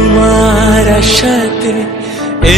তোমার সাথে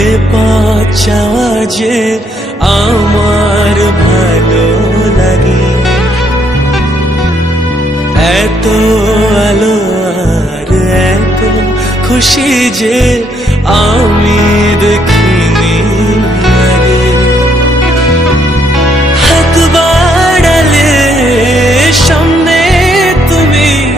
এ পথ যে আমার ভালো লাগে। এত আলো আর এত খুশি যে আমি দেখিনি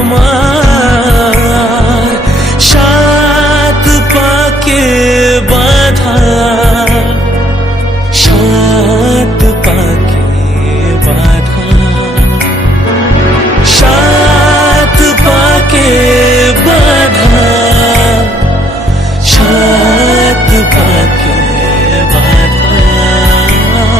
আমার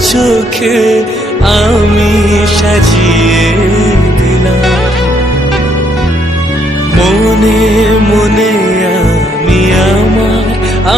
চোখে আমি সাজিয়ে দিলাম। মনে মনে আমি আমার,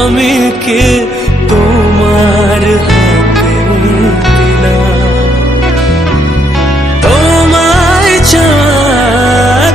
আমি কে? তোমার হাতে তোমায়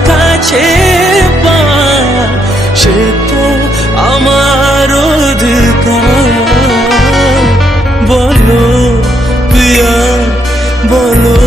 কাছে পাওয়া সে তো আমার অধিকার। প্রিয়া বলো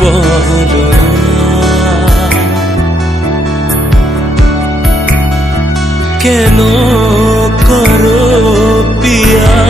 বলো কেন করো পিয়া?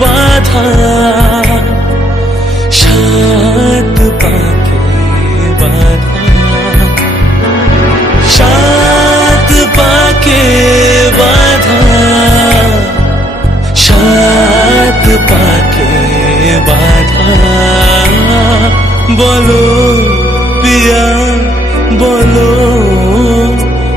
বাধা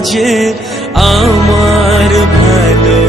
যে আমার ভালো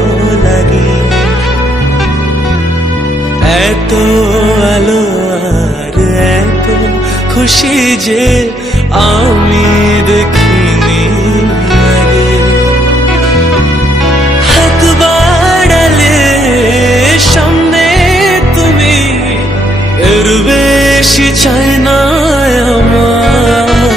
লাগে। এত আলো আর এত খুশি যে আমি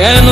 কেন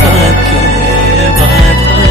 का क्या बाधा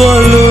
बोलो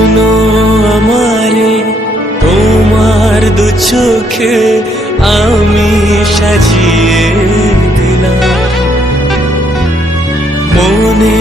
স্বপ্ন আমারে তোমার দু চোখে আমি সাজিয়ে দিলাম। মনে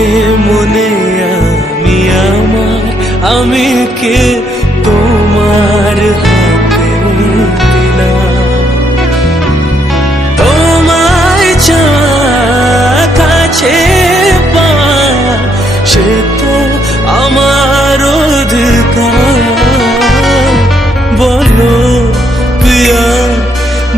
মনে আমি আমার আমি কে?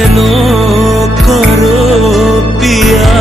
কেন করো পিয়া?